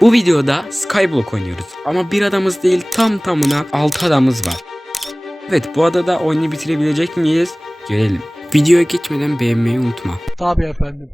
Bu videoda Skyblock oynuyoruz ama bir adamız değil tam tamına 6 adamız var. Evet bu adada oyunu bitirebilecek miyiz? Görelim. Videoya geçmeden beğenmeyi unutma. Tabii efendim.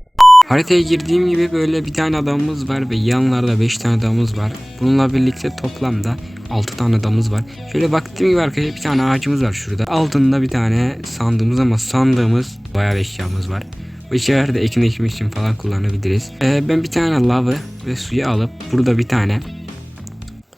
Haritaya girdiğim gibi böyle bir tane adamımız var ve yanlarda 5 tane adamımız var. Bununla birlikte toplamda 6 tane adamımız var. Şöyle baktığım gibi arkadaşlar bir tane ağacımız var şurada. Altında bir tane sandığımız ama sandığımız bayağı eşyamız var. Bu eşyaları da ekin ekmek için falan kullanabiliriz. Ee, ben bir tane lavı ve suyu alıp burada bir tane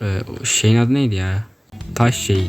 e, şeyin adı neydi ya? Taş şeyi.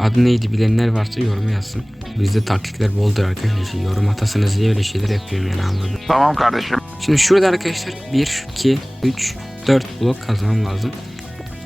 Adı neydi bilenler varsa yoruma yazsın. Bizde taktikler boldur arkadaşlar. Yorum atasınız diye öyle şeyler yapıyorum yani anladım. Tamam kardeşim. Şimdi şurada arkadaşlar 1, 2, 3, 4 blok kazmam lazım.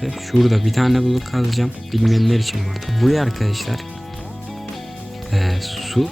Ve şurada bir tane blok kazacağım. Bilmeyenler için burada. Buraya arkadaşlar eee, su.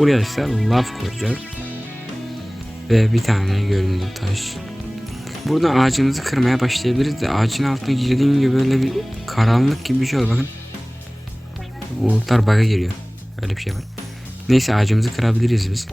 Buraya ise lav koyacağız. Ve bir tane görünür taş. Buradan ağacımızı kırmaya başlayabiliriz de ağacın altına girdiğim gibi böyle bir karanlık gibi bir şey oluyor. Bakın. Bulutlar bug'a giriyor. Öyle bir şey var. Neyse ağacımızı kırabiliriz biz.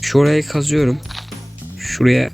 Şurayı kazıyorum. Şuraya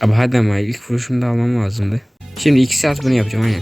Abi hadi ama ilk vuruşumda almam lazımdı. Şimdi 2 saat bunu yapacağım aynen.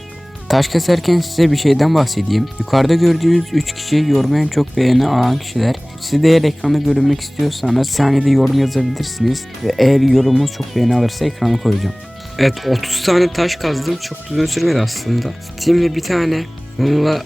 Taş keserken size bir şeyden bahsedeyim. Yukarıda gördüğünüz 3 kişi yorumu en çok beğeni alan kişiler. Siz de eğer ekranda görünmek istiyorsanız saniyede yorum yazabilirsiniz. Ve eğer yorumunuz çok beğeni alırsa ekrana koyacağım. Evet 30 tane taş kazdım. Çok uzun sürmedi aslında. Steam'le bir tane bununla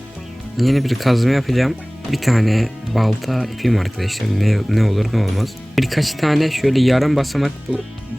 yeni bir kazma yapacağım. Bir tane balta ipim arkadaşlar. Ne, ne olur ne olmaz. Birkaç tane şöyle yarım basamak bu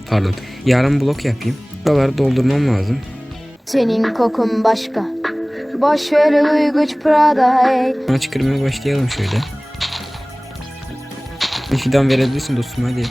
pardon yarım blok yapayım. Buraları doldurmam lazım. Senin kokun başka. Boş ver uyguç Prada hey. Maç kırmaya başlayalım şöyle. Bir fidan verebilirsin dostum hadi.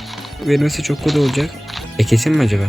Vermesi çok kötü olacak. E kesin mi acaba?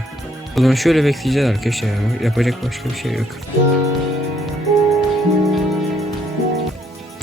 O zaman şöyle bekleyeceğiz arkadaşlar. Yapacak başka bir şey yok.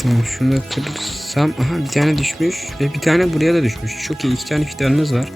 Tamam şunu da kırsam. Aha bir tane düşmüş. Ve bir tane buraya da düşmüş. Çok iyi iki tane fidanımız var.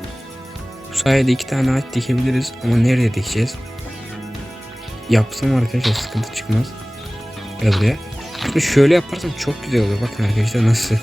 Bu sayede iki tane ağaç dikebiliriz. Ama nerede dikeceğiz? Yapsam arkadaşlar sıkıntı çıkmaz. Buraya. Şimdi şöyle yaparsam çok güzel olur. Bakın arkadaşlar nasıl.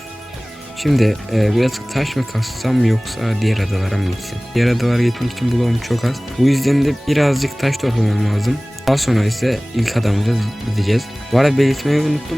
Şimdi e, birazcık taş mı kassam yoksa diğer adalara mı gitsin? Diğer adalara gitmek için bloğum çok az. Bu yüzden de birazcık taş toplamam lazım. Daha sonra ise ilk adamımıza gideceğiz. Bu arada belirtmeyi unuttum.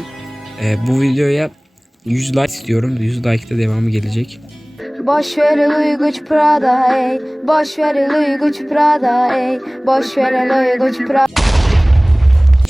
E, bu videoya 100 like istiyorum. 100 like'da devamı gelecek. Boş ver uyguç Prada hey. Boş ver uyguç Prada hey. Boş ver uyguç Prada.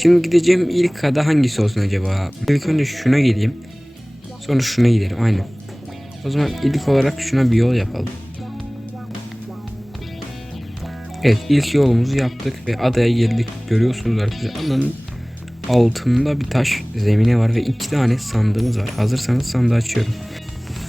Şimdi gideceğim ilk ada hangisi olsun acaba? İlk önce şuna gideyim. Sonra şuna gidelim. Aynen. O zaman ilk olarak şuna bir yol yapalım. Evet ilk yolumuzu yaptık ve adaya geldik. Görüyorsunuz arkadaşlar adanın altında bir taş zemine var ve iki tane sandığımız var. Hazırsanız sandığı açıyorum.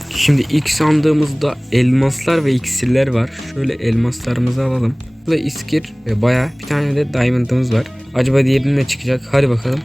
Şimdi ilk sandığımızda elmaslar ve iksirler var. Şöyle elmaslarımızı alalım. Burada iskir ve baya bir tane de diamond'ımız var. Acaba diğerinin ne çıkacak? Hadi bakalım.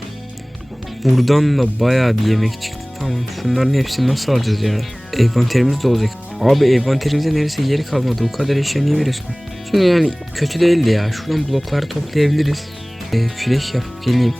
Buradan da baya bir yemek çıktı. Tamam şunların hepsini nasıl alacağız ya? Envanterimiz de olacak. Abi envanterimizde neredeyse yeri kalmadı. O kadar eşya niye veriyorsun? Şimdi yani kötü değildi ya. Şuradan blokları toplayabiliriz. Ee, kürek yapıp geleyim.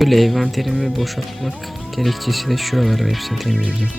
Böyle envanterimi boşaltmak gerekçesiyle şuraların hepsini temizleyeyim.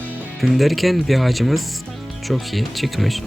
Gün derken bir ağacımız çok iyi çıkmış.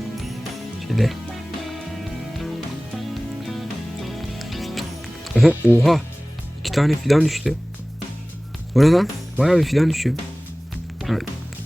Şöyle. Oha, oha. İki tane fidan düştü. Bu ne lan? Bayağı bir fidan düşüyor. Ha,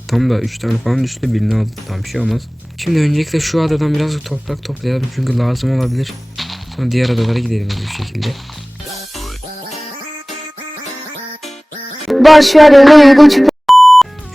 tam da üç tane falan düştü. Birini aldı. Tam bir şey olmaz. Şimdi öncelikle şu adadan birazcık toprak toplayalım. Çünkü lazım olabilir. Sonra diğer adalara gidelim bir şekilde. Boş ver uyguç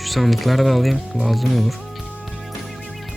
Şu sandıkları da alayım. Lazım olur.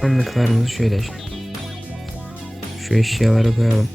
Sandıklarımızı şöyle şu eşyalara koyalım.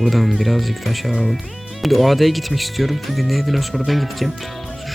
Buradan birazcık taş alalım. Şimdi o adaya gitmek istiyorum. Çünkü neyden sonradan gideceğim.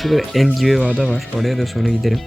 Şurada end gibi bir ada var. Oraya da sonra giderim.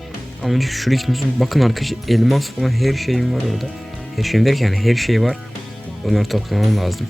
Ama önce şuraya istiyorum. Bakın arkadaşlar elmas falan her şeyim var orada. Her şeyim derken her şey var. Onları toplamam lazım.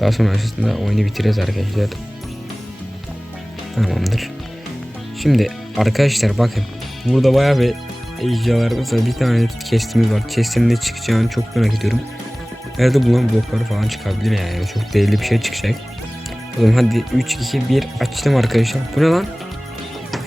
Daha sonra aslında oyunu bitiririz arkadaşlar. Tamamdır. Şimdi arkadaşlar bakın. Burada bayağı bir eşyalarımız var. Bir tane kestimiz var. Kestin ne çıkacağını çok merak ediyorum. Nerede bulunan blokları falan çıkabilir yani. Çok değerli bir şey çıkacak. O zaman hadi 3, 2, 1 açtım arkadaşlar. Bu ne lan?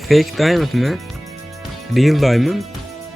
Fake diamond mı? Real diamond.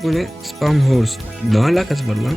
Bu ne? Spawn Horse. Ne alakası var lan?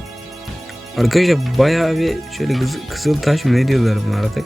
Arkadaşlar bayağı bir şöyle kızıl, kızıl taş mı ne diyorlar buna artık.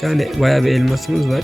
Tane bayağı bir elmasımız var.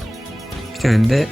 Bir tane de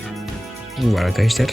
bu var arkadaşlar.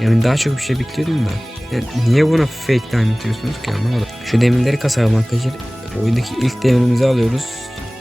Yani daha çok bir şey bekliyordum da. Yani niye buna fake diamond diyorsunuz ki anlamadım. Şu demirleri kasalım arkadaşlar. Oyundaki ilk demirimizi alıyoruz.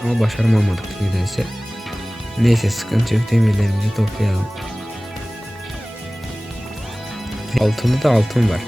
Ama başaramadık nedense. Neyse sıkıntı yok demirlerimizi toplayalım. Altında da altın var.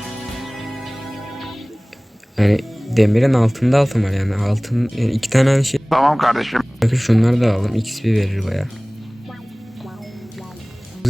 Yani demirin altında altın var yani altın yani iki tane aynı şey. Tamam kardeşim. Bakın şunları da alalım XP verir baya.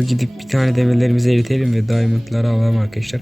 Gidip bir tane demirlerimizi eritelim ve diamondları alalım arkadaşlar.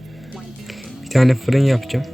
Bir tane fırın yapacağım.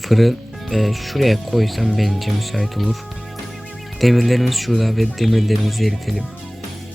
Fırın e, şuraya koysam bence müsait olur. Demirlerimiz şurada ve demirlerimizi eritelim.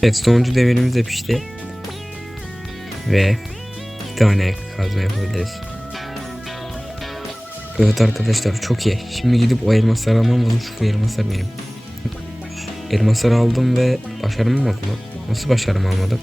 Evet sonuncu demirimiz de pişti. Ve bir tane kazma yapabiliriz. Evet arkadaşlar çok iyi. Şimdi gidip o elmasları almam lazım. Şu elmaslar benim. Elmasları aldım ve başarımı mı aldım? Nasıl başarımı almadım?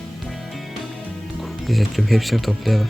Biz tüm hepsini toplayalım.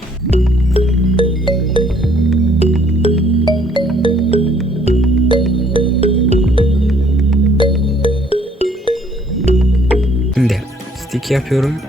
12 yapıyorum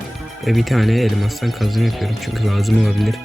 ve bir tane elmastan kazma yapıyorum çünkü lazım olabilir.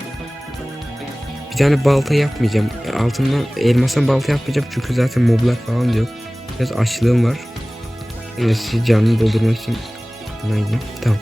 Bir tane balta yapmayacağım. Altından elmastan balta yapmayacağım çünkü zaten moblar falan yok. Biraz açlığım var. Yine sizi canlı doldurmak için bundan Tamam.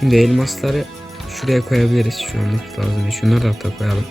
Şimdi elmasları şuraya koyabiliriz şu anlık lazım. Şunları da hatta koyalım.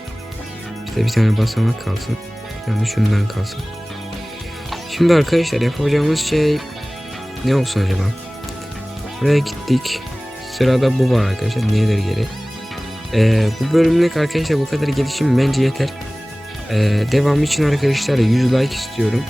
İşte bir tane basamak kalsın. Bir tane şundan kalsın. Şimdi arkadaşlar yapacağımız şey ne olsun acaba? Buraya gittik. Sırada bu var arkadaşlar. Nedir geri? Ee, bu bölümlük arkadaşlar bu kadar gelişim bence yeter. Ee, devamı için arkadaşlar 100 like istiyorum.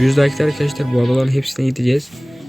100 like arkadaşlar bu adaların hepsine gideceğiz.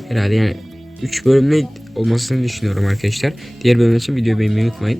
Herhalde yani 3 bölümle olmasını düşünüyorum arkadaşlar. Diğer bölüm için videoyu beğenmeyi unutmayın.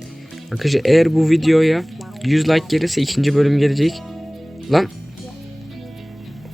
Arkadaşlar eğer bu videoya 100 like gelirse ikinci bölüm gelecek. Lan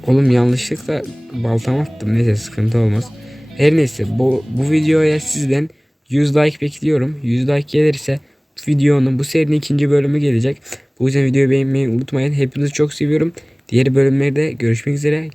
Oğlum yanlışlıkla baltam attım. Neyse sıkıntı olmaz. Her neyse bu, bu videoya sizden 100 like bekliyorum. 100 like gelirse videonun bu serinin ikinci bölümü gelecek. Bu yüzden videoyu beğenmeyi unutmayın. Hepinizi çok seviyorum. Diğer bölümlerde görüşmek üzere.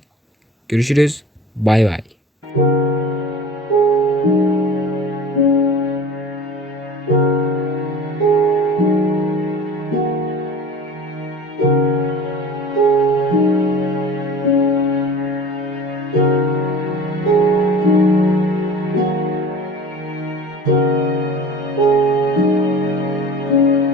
Görüşürüz. Bay bay.